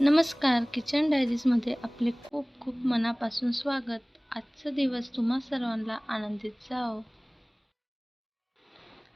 नमस्कार किचन डायरीजमध्ये आपले खूप खूप मनापासून स्वागत. आजचा दिवस तुम्हा सर्वांना आनंदित जाओ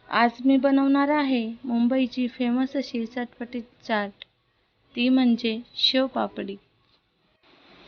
आज मी बनवणार आहे मुंबईची फेमस अशी चटपटीत चाट. ती म्हणजे शेवपापडी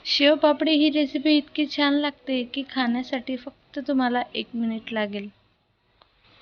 शेवपापडी ही रेसिपी इतकी छान लागते की खाण्यासाठी फक्त तुम्हाला एक मिनिट लागेल.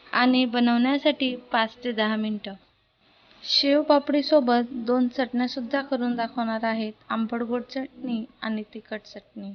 आणि बनवण्यासाठी पाच ते दहा मिनटं. शेवपापडीसोबत दोन चटण्यासुद्धा करून दाखवणार आहेत. आंबट गोड चटणी आणि तिखट चटणी.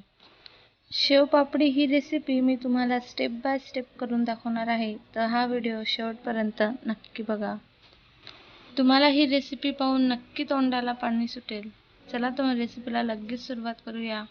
शेवपापडी ही रेसिपी मी तुम्हाला स्टेप बाय स्टेप करून दाखवणार आहे. तर हा व्हिडिओ शेवटपर्यंत नक्की बघा. तुम्हाला ही रेसिपी पाहून नक्की तोंडाला पाणी सुटेल. चला तुम्ही रेसिपीला लगेच सुरुवात करूया.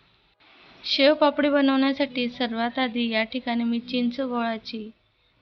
शेवपापडी बनवण्यासाठी सर्वात आधी या ठिकाणी मी चिंच गोळाची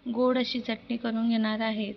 गोड अशी चटणी करून घेणार आहेत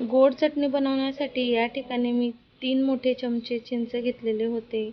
गोड चटणी बनवण्यासाठी या ठिकाणी मी तीन मोठे चमचे चिंच घेतलेले होते.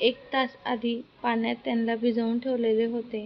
एक तास आधी पाण्यात त्यांना भिजवून ठेवलेले होते.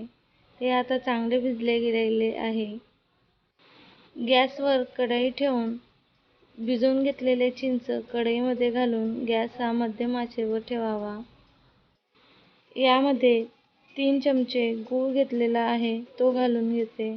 ते आता चांगले भिजले गेलेले आहे. गॅसवर कढई ठेवून भिजवून घेतलेले चिंच कढईमध्ये घालून गॅस हा मध्यम आचेवर ठेवावा. यामध्ये तीन चमचे गूळ घेतलेला आहे तो घालून घेते.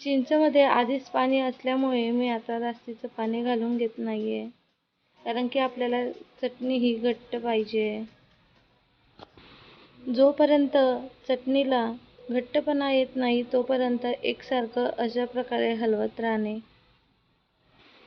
चिंचमध्ये आधीच पाणी असल्यामुळे मी आता जास्तीचं पाणी घालून घेत नाही आहे कारण की आपल्याला चटणी ही घट्ट पाहिजे. जोपर्यंत चटणीला घट्टपणा येत नाही तोपर्यंत एकसारखं अशा प्रकारे हलवत राहणे.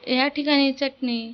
या ठिकाणी चटणी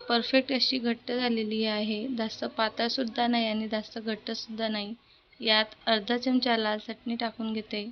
परफेक्ट अशी घट्ट झालेली आहे. जास्त पातळसुद्धा नाही आणि जास्त घट्टसुद्धा नाही. यात अर्धा चमचा लाल चटणी टाकून घेते.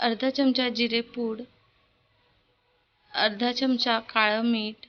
अर्धा चमचा जिरेपूड अर्धा चमचा काळं मीठ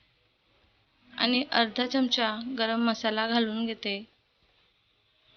आणि अर्धा चमचा गरम मसाला घालून घेते.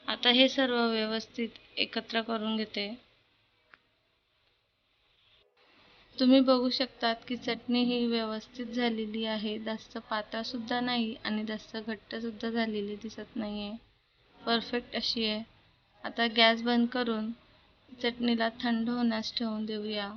आता हे सर्व व्यवस्थित एकत्र करून घेते. तुम्ही बघू शकतात की चटणी ही व्यवस्थित झालेली आहे. जास्त पातळसुद्धा नाही आणि जास्त घट्टसुद्धा झालेली दिसत नाही आहे परफेक्ट अशी आहे. आता गॅस बंद करून चटणीला थंड होण्यास ठेवून देऊया.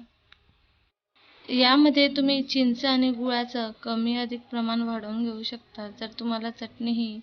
यामध्ये तुम्ही चिंच आणि गुळाचं कमी अधिक प्रमाण वाढवून घेऊ शकता. जर तुम्हाला चटणी ही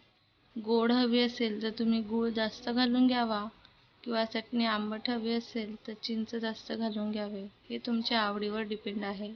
गोड हवी असेल तर तुम्ही गूळ जास्त घालून घ्यावा किंवा चटणी आंबट हवी असेल तर चिंच जास्त घालून घ्यावे. हे तुमच्या आवडीवर डिपेंड आहे.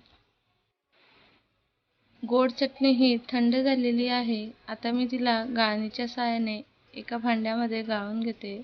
गोड चटणी ही थंड झालेली आहे. आता मी तिला गाळणीच्या साहाय्याने एका भांड्यामध्ये गाळून घेते.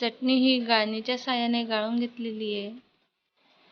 चटणी ही गाळणीच्या साहाय्याने गाळून घेतलेली आहे.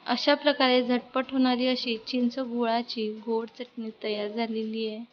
अशा प्रकारे झटपट होणारी अशी चिंच गुळाची गोड चटणी तयार झालेली आहे.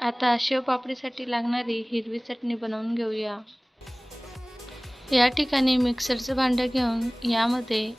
आता शेवपापडीसाठी लागणारी हिरवी चटणी बनवून घेऊया. या ठिकाणी मिक्सरचं भांडं घेऊन यामध्ये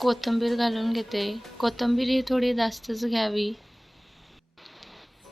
कोथिंबीर घालून घेते. कोथिंबीर ही थोडी जास्तच घ्यावी.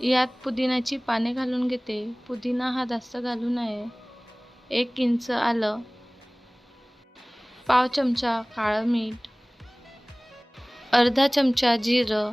यात पुदिन्याची पाने घालून घेते. पुदिना हा जास्त घालू नये. एक इंच आलं. पाव चमचा काळं मीठ. अर्धा चमचा जिरं.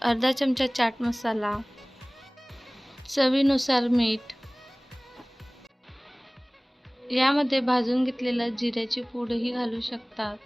अर्धा चमचा चाट मसाला. चवीनुसार मीठ. यामध्ये भाजून घेतलेलं जिऱ्याची पूडही घालू शकतात.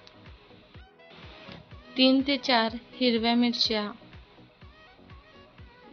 तीन ते चार हिरव्या मिरच्या.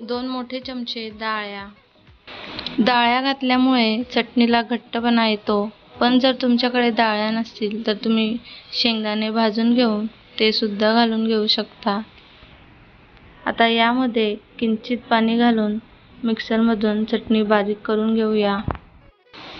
दोन मोठे चमचे डाळ्या. डाळ्या घातल्यामुळे चटणीला घट्टपणा येतो. पण जर तुमच्याकडे डाळ्या नसतील तर तुम्ही शेंगदाणे भाजून घेऊन ते सुद्धा घालून घेऊ शकता. आता यामध्ये किंचित पाणी घालून मिक्सरमधून चटणी बारीक करून घेऊया.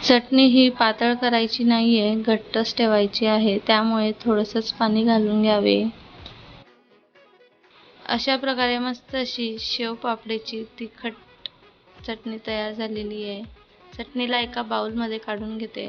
चटणी ही पातळ करायची नाही आहे घट्टच ठेवायची आहे त्यामुळे थोडंसंच पाणी घालून घ्यावे. अशा प्रकारे मस्त अशी शेवपापडीची तिखट चटणी तयार झालेली आहे. चटणीला एका बाउलमध्ये काढून घेते.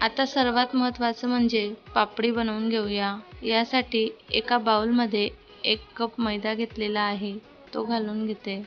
आता सर्वात महत्त्वाचं म्हणजे पापडी बनवून घेऊया. यासाठी एका बाउलमध्ये एक कप मैदा घेतलेला आहे तो घालून घेते.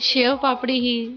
शेव पापडी ही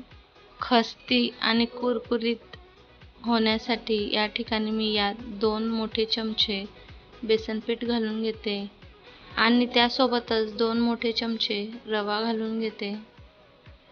खस्ती आणि कुरकुरीत होण्यासाठी या ठिकाणी मी यात दोन मोठे चमचे बेसन पीठ घालून घेते. आणि त्यासोबतच दोन मोठे चमचे रवा घालून घेते.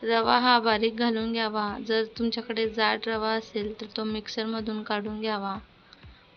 रवा हा बारीक घालून घ्यावा. जर तुमच्याकडे जाड रवा असेल तर तो मिक्सरमधून काढून घ्यावा.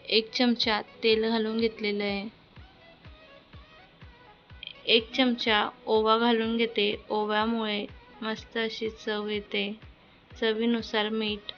एक चमचा तेल घालून घेतलेलं आहे. एक चमचा ओवा घालून घेते. ओव्यामुळे मस्त अशी चव येते. चवीनुसार मीठ.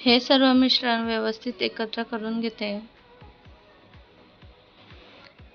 हे सर्व मिश्रण व्यवस्थित एकत्र करून घेते.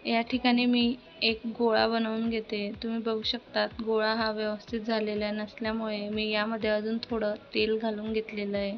या ठिकाणी मी एक गोळा बनवून घेते. तुम्ही बघू शकतात गोळा हा व्यवस्थित झालेला नसल्यामुळे मी यामध्ये अजून थोडं तेल घालून घेतलेलं आहे.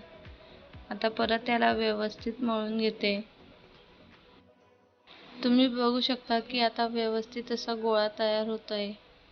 आता परत याला व्यवस्थित मळून घेते. तुम्ही बघू शकता की आता व्यवस्थित असा गोळा तयार होत आहे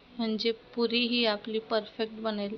म्हणजे पुरी ही आपली परफेक्ट बनेल.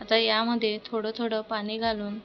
आता यामध्ये थोडं थोडं पाणी घालून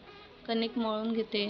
कणिक मळून घेते.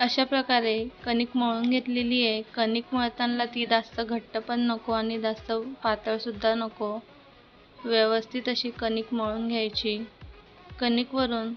अशा प्रकारे कणिक मळून घेतलेली आहे. कणिक मळताना ती जास्त घट्ट पण नको आणि जास्त पातळसुद्धा नको. व्यवस्थित अशी कणिक मळून घ्यायची. कणिकवरून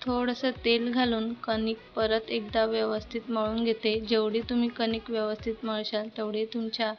थोडंसं तेल घालून कणिक परत एकदा व्यवस्थित मळून घेते. जेवढी तुम्ही कणिक व्यवस्थित मळशाल तेवढी तुमच्या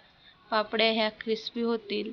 पापड्या ह्या क्रिस्पी होतील.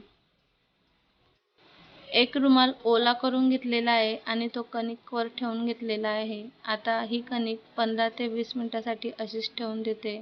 एक रुमाल ओला करून घेतलेला आहे आणि तो कणिकवर ठेवून घेतलेला आहे. आता ही कणिक पंधरा ते वीस मिनिटासाठी अशीच ठेवून देते.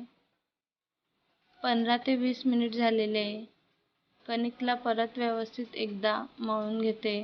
पंधरा ते वीस मिनिट झालेले आहे. कणिकला परत व्यवस्थित एकदा मळून घेते.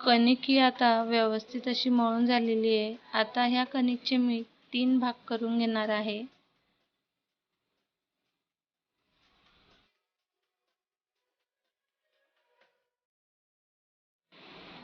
कणिक ही आता व्यवस्थित अशी मळून झालेली आहे. आता ह्या कणिकचे मी तीन भाग करून घेणार आहे.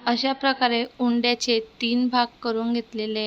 अशा प्रकारे उंड्याचे तीन भाग करून घेतलेले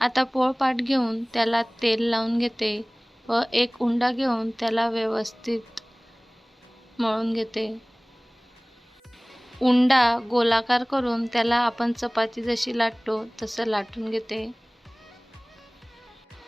आता पोळपाट घेऊन त्याला तेल लावून घेते व एक उंडा घेऊन त्याला व्यवस्थित मळून घेते. उंडा गोलाकार करून त्याला आपण चपाती जशी लाटतो तसं लाटून घेते.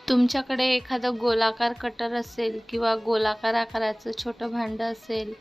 तुमच्याकडे एखादं गोलाकार कटर असेल किंवा गोलाकार आकाराचं छोटं भांडं असेल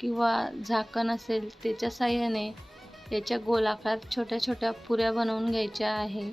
किंवा झाकण असेल त्याच्या साह्याने याच्या गोलाकार छोट्या छोट्या पुऱ्या बनवून घ्यायच्या आहे.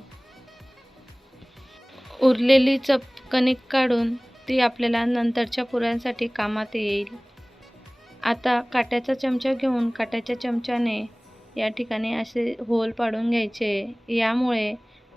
उरलेली चप कणिक काढून ती आपल्याला नंतरच्या पुऱ्यांसाठी कामात येईल. आता काट्याचा चमचा घेऊन काट्याच्या चमच्याने या ठिकाणी असे होल पाडून घ्यायचे. यामुळे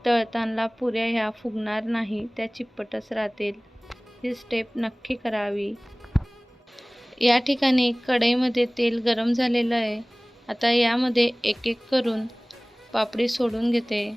तळताना पुऱ्या ह्या फुगणार नाही त्या चिप्पटच राहतील. ही स्टेप नक्की करावी. या ठिकाणी कढईमध्ये तेल गरम झालेलं आहे. आता यामध्ये एक एक करून पापडी सोडून घेते.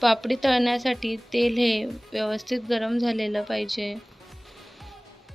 पापडी तळण्यासाठी तेल हे व्यवस्थित गरम झालेलं पाहिजे.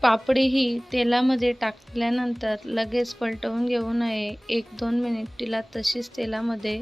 पापडी ही तेलामध्ये टाकल्यानंतर लगेच पलटवून घेऊ नये. एक दोन मिनिट तिला तशीच तेलामध्ये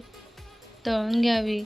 तळून घ्यावी.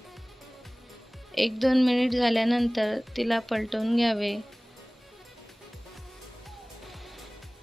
एक दोन मिनिट झाल्यानंतर तिला पलटवून घ्यावे.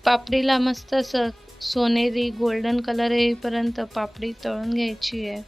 पापडीला मस्त असं सोनेरी गोल्डन कलर येईपर्यंत पापडी तळून घ्यायची आहे.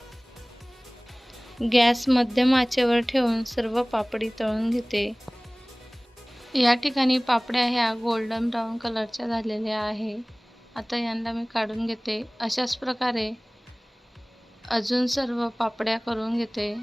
गॅस मध्यम आचेवर ठेवून सर्व पापडी तळून घेते. या ठिकाणी पापड्या ह्या गोल्डन ब्राऊन कलरच्या झालेल्या आहे. आता यांना मी काढून घेते. अशाच प्रकारे अजून सर्व पापड्या करून घेते.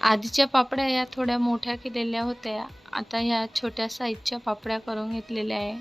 आधीच्या पापड्या या थोड्या मोठ्या केलेल्या होत्या. आता ह्या छोट्या साईजच्या पापड्या करून घेतलेल्या आहे.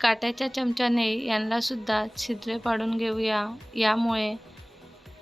काट्याच्या चमच्याने यांना सुद्धा छिद्रे पाडून घेऊया. यामुळे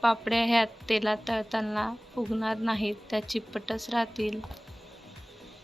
पापड्या ह्या तेलात तळताना फुगणार नाहीत त्या चिपटच राहतील.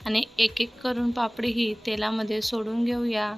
आणि एक एक करून पापडी ही तेलामध्ये सोडून घेऊया.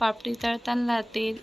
पापडी तळताना तेल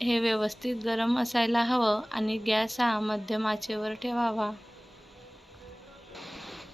हे व्यवस्थित गरम असायला हवं आणि गॅस हा मध्यम आचेवर ठेवावा.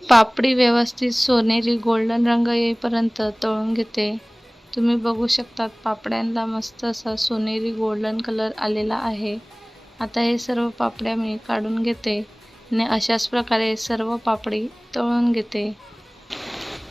पापडी व्यवस्थित सोनेरी गोल्डन रंग येईपर्यंत तळून घेते. तुम्ही बघू शकतात पापड्यांना मस्त असा सोनेरी गोल्डन कलर आलेला आहे. आता हे सर्व पापड्या मी काढून घेते आणि अशाच प्रकारे सर्व पापडी तळून घेते.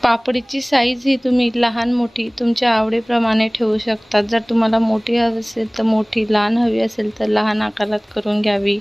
पापडीची साईज ही तुम्ही लहान मोठी तुमच्या आवडीप्रमाणे ठेवू शकता. जर तुम्हाला मोठी हवी असेल तर मोठी लहान हवी असेल तर लहान आकारात करून घ्यावी.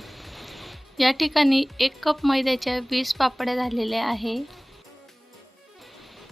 या ठिकाणी एक कप मैद्याच्या वीस पापड्या झालेल्या आहे.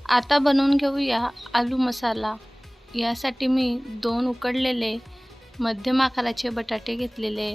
आता बनवून घेऊया आलू मसाला. यासाठी मी दोन उकडलेले मध्यम आकाराचे बटाटे घेतलेले.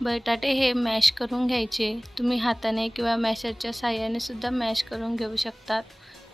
बटाटे हे मॅश करून घ्यायचे. तुम्ही हाताने किंवा मॅशरच्या साह्याने सुद्धा मॅश करून घेऊ शकतात.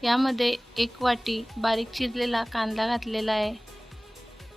यामध्ये एक वाटी बारीक चिरलेला कांदा घातलेला आहे.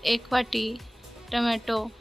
एक वाटी टमॅटो.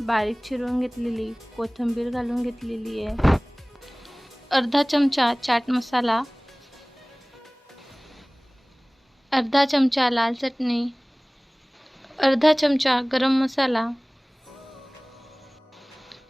बारीक चिरून घेतलेली कोथिंबीर घालून घेतलेली आहे. अर्धा चमचा चाट मसाला. अर्धा चमचा लाल चटणी. अर्धा चमचा गरम मसाला.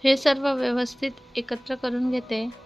हे सर्व व्यवस्थित एकत्र करून घेते.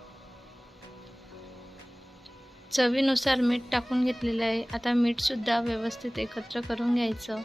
चवीनुसार मीठ टाकून घेतलेलं आहे. आता मीठसुद्धा व्यवस्थित एकत्र करून घ्यायचं.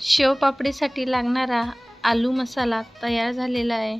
शेवपापडीसाठी लागणारा आलू मसाला तयार झालेला आहे.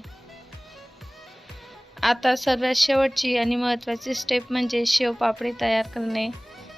आता सर्वात शेवटची आणि महत्त्वाची स्टेप म्हणजे शेवपापडी तयार करणे.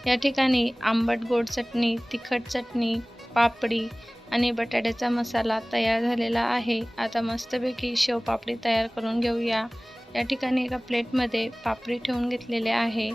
या ठिकाणी आंबट गोड चटणी तिखट चटणी पापडी आणि बटाट्याचा मसाला तयार झालेला आहे. आता मस्तपैकी शेवपापडी तयार करून घेऊया. या ठिकाणी एका प्लेटमध्ये पापडी ठेवून घेतलेले आहे.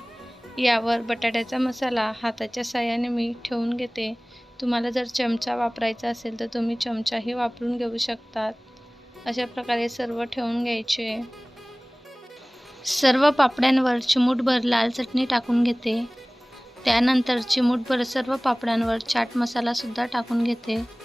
यावर बटाट्याचा मसाला हाताच्या साह्याने मी ठेवून घेते. तुम्हाला जर चमचा वापरायचा असेल तर तुम्ही चमचाही वापरून घेऊ शकतात. अशा प्रकारे सर्व ठेवून घ्यायचे. सर्व पापड्यांवर चिमूटभर लाल चटणी टाकून घेते. त्यानंतर चिमूटभर सर्व पापड्यांवर चाट मसालासुद्धा टाकून घेते.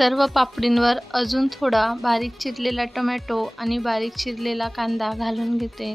सर्व पापडींवर अजून थोडा बारीक चिरलेला टोमॅटो आणि बारीक चिरलेला कांदा घालून घेते.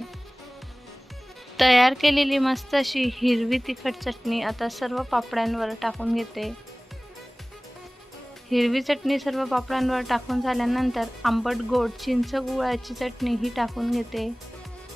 तयार केलेली मस्त अशी हिरवी तिखट चटणी आता सर्व पापड्यांवर टाकून घेते. हिरवी चटणी सर्व पापडांवर टाकून झाल्यानंतर आंबट गोड चिंच गुळाची चटणी ही टाकून घेते.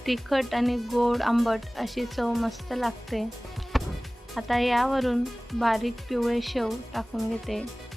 तिखट आणि गोड आंबट अशी चव मस्त लागते. आता यावरून बारीक पिवळे शेव टाकून घेते.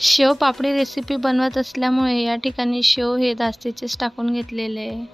शेव पापडी रेसिपी बनवत असल्यामुळे या ठिकाणी शेव हे दास्तीचेच टाकून घेतलेले आहे.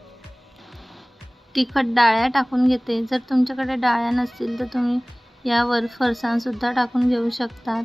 तिखट डाळ्या टाकून घेते. जर तुमच्याकडे डाळ्या नसतील तर तुम्ही यावर फरसाणसुद्धा टाकून घेऊ शकतात.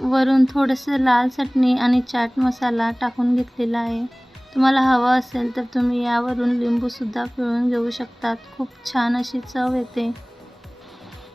वरून थोडंसं लाल चटणी आणि चाट मसाला टाकून घेतलेला आहे. तुम्हाला हवं असेल तर तुम्ही यावरून लिंबूसुद्धा पिळून घेऊ शकतात. खूप छान अशी चव येते.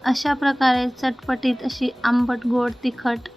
अशा प्रकारे चटपटीत अशी आंबट गोड तिखट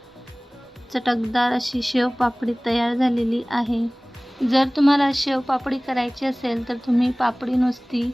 चटकदार अशी शेवपापडी तयार झालेली आहे. जर तुम्हाला शेवपापडी करायची असेल तर तुम्ही पापडी नुसती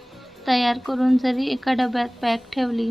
तयार करून जरी एका डब्यात पॅक ठेवली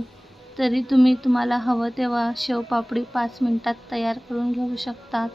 तरी तुम्ही तुम्हाला हवं तेव्हा शेवपापडी पाच मिनटात तयार करून घेऊ शकतात.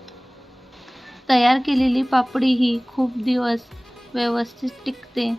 तयार केलेली पापडी ही खूप दिवस व्यवस्थित टिकते.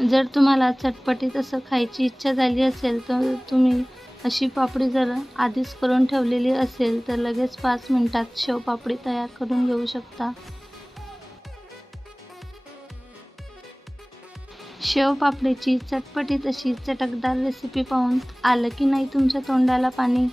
जर तुम्हाला चटपटीत असं खायची इच्छा झाली असेल तर तुम्ही अशी पापडी जर आधीच करून ठेवलेली असेल तर लगेच पाच मिनटात शेवपापडी तयार करून घेऊ शकता. शेवपापडीची चटपटीत अशी चटकदार रेसिपी पाहून आलं की नाही तुमच्या तोंडाला पाणी?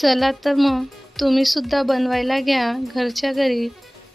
चला तर मग तुम्ही सुद्धा बनवायला घ्या घरच्या घरी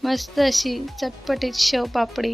मस्त अशी चटपटीत शेवपापडी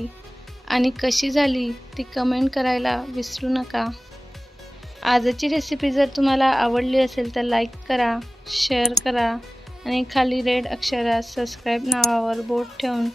आणि कशी झाली ती कमेंट करायला विसरू नका. आजची रेसिपी जर तुम्हाला आवडली असेल तर लाईक करा शेअर करा आणि खाली रेड अक्षरात सबस्क्राईब नावावर बोट ठेवून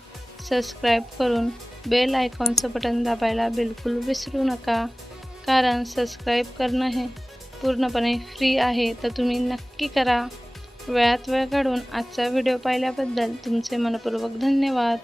सबस्क्राईब करून बेल आयकॉनचं बटन दाबायला बिलकुल विसरू नका. कारण सबस्क्राईब करणं हे पूर्णपणे फ्री आहे तर तुम्ही नक्की करा. वेळात वेळ काढून आजचा व्हिडिओ पाहिल्याबद्दल तुमचे मनपूर्वक धन्यवाद.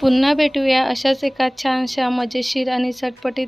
पुन्हा भेटूया अशाच एका छानशा मजेशीर आणि चटपटीत